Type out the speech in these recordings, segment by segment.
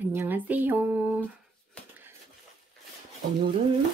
안녕하세요. 오늘은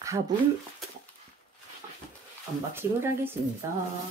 화분 언박싱을 하겠습니다.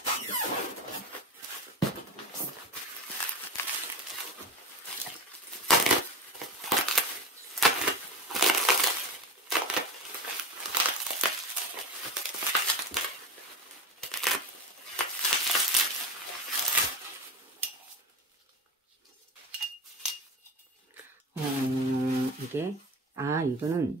어, 이게, 아, 이거는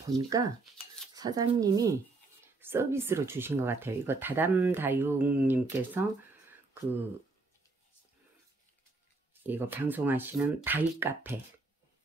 보니까 사장님이 서비스로 주신 것 같아요. 이거 다담다육님께서 그, 이거 방송하시는 다이카페,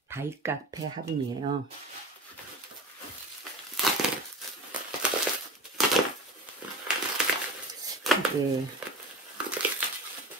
다이카페 합인이에요. 이게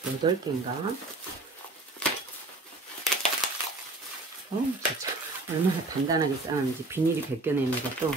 8개인가? 어, 얼마나 단단하게 쌓았는지 비닐이 벗겨내는 것도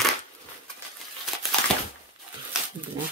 힘드네.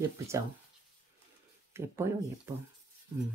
예쁘죠? 예뻐요, 예뻐. 음.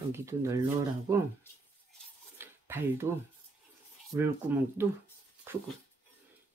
여기도 널널하고 발도 물구멍도 크고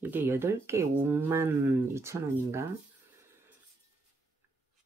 이게 8개 5만 2천원인가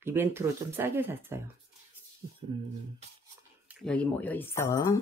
이벤트로 좀 싸게 샀어요. 음, 여기 모여 있어.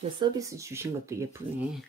저 서비스 주신 것도 예쁘네.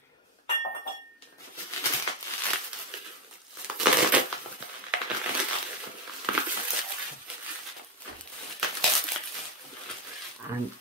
안,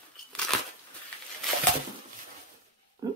응?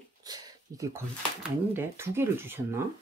이게 건 아닌데 두 개를 주셨나?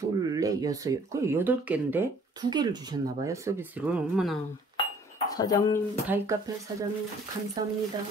둘, 넷, 여섯, 그 여덟 개인데 두 개를 주셨나 봐요 서비스를. 어머나. 사장님 다이카페 사장님 감사합니다.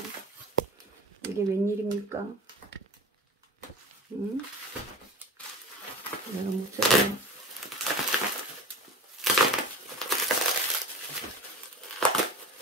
이게 웬일입니까? 응? 내가 못 써요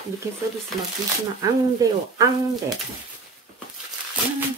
이렇게 서비스 막 주시면 앙대요 앙대 음.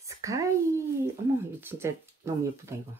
스카이 어머 이거 진짜 너무 예쁘다 이거.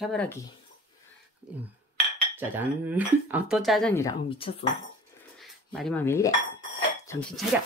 해바라기. 응. 짜잔. 아, 또 짜잔이라. 어, 미쳤어. 말이만 왜 이래? 정신 차려.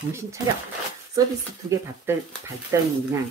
정신 차려. 서비스 두 개 받던, 받더니 그냥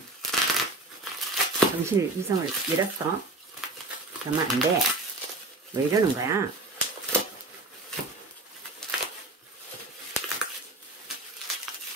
정신을 이성을 잃었어. 그러면 안돼. 왜 이러는 거야?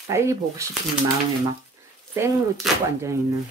빨리 보고 싶은 마음에 막 생으로 찍고 앉아있는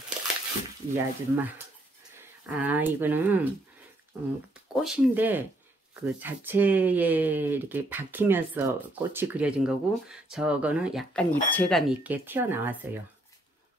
이 아줌마. 아 이거는 어, 꽃인데 그 자체에 이렇게 박히면서 꽃이 그려진 거고 저거는 약간 입체감 있게 튀어나왔어요.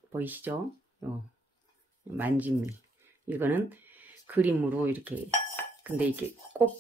보이시죠? 어, 만짐이 이거는 그림으로 이렇게 근데 이게 꼭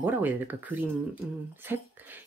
뭐라고 해야 될까? 그림 음, 색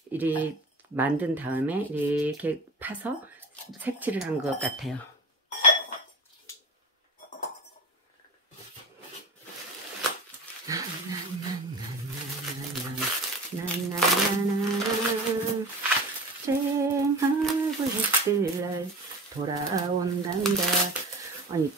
이리 만든 다음에 이렇게 파서 색칠을 한 것 같아요. 쨍하고 해뜰날 돌아온단다. 아니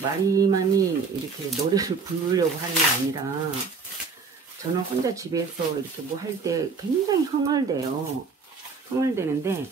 마리맘이 이렇게 노래를 부르려고 하는 게 아니라 저는 혼자 집에서 이렇게 뭐 할 때 굉장히 흥얼대요. 흥얼대는데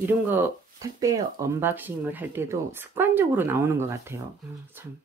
이런 거 택배 unboxing을 할 때도 습관적으로 나오는 것 같아요 아, 참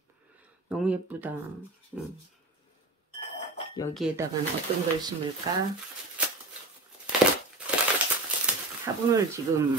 너무 예쁘다 음. 여기에다가는 어떤 걸 심을까? 화분을 지금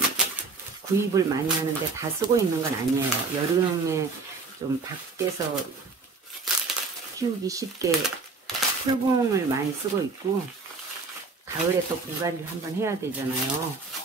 구입을 많이 하는데 다 쓰고 있는 건 아니에요. 여름에 좀 밖에서 키우기 쉽게 풀봉을 많이 쓰고 있고 가을에 또 분갈이를 한번 해야 되잖아요.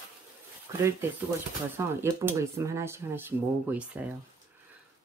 그럴 때 쓰고 싶어서 예쁜 거 있으면 하나씩 하나씩 모으고 있어요.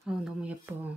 아 너무 예뻐.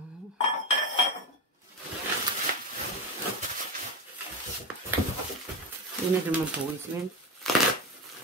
얘네들만 보고 있으면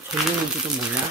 졸리는지도 몰라.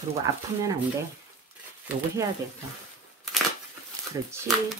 그리고 아프면 안 돼. 요거 해야 돼서. 그렇지.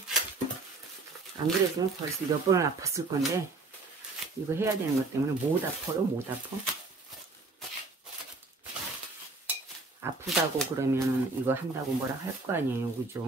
안 그랬으면 벌써 몇 번을 아팠을 건데 이거 해야 되는 것 때문에 못 아파요. 못 아파. 아프다고 그러면 이거 한다고 뭐라 할 거 아니에요. 그죠?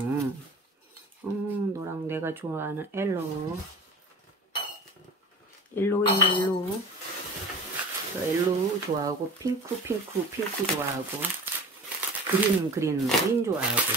어, 노랑 내가 좋아하는 엘로. 엘로인 엘로. 저 엘로 좋아하고, 핑크, 핑크, 핑크 좋아하고, 그린, 그린, 그린 좋아하고,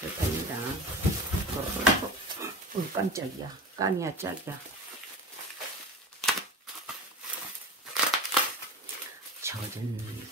그렇답니다. 어, 어, 어, 어 깜짝이야. 깜이야, 짝이야. 젖은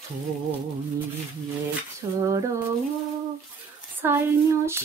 손이 애처럼 살며시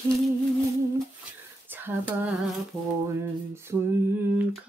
잡아본 순간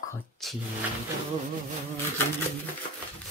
거칠어진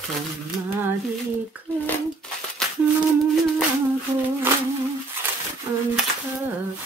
손마디가 너무나도 안타까웠어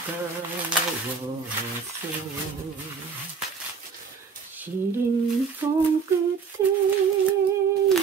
시린 손끝에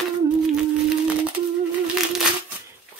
연누구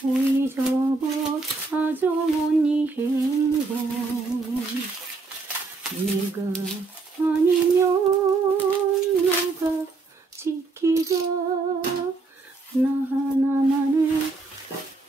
고이 접어 찾아온 이 행복 내가 아니면 너가 지키자 나 하나만을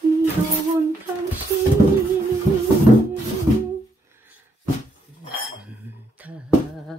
믿어온 당신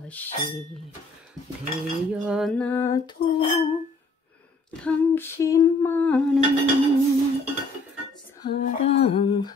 다시 태어나도 당신만을 사랑합니다.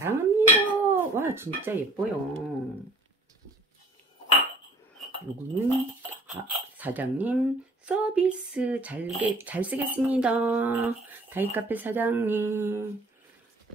사랑합니다. 와 진짜 예뻐요. 요거는 아, 사장님 서비스 잘, 잘 쓰겠습니다. 다이카페 사장님.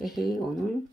에헤이, 오늘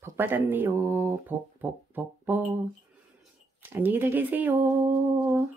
복 받았네요. 복, 복, 복, 복. 안녕히들 계세요.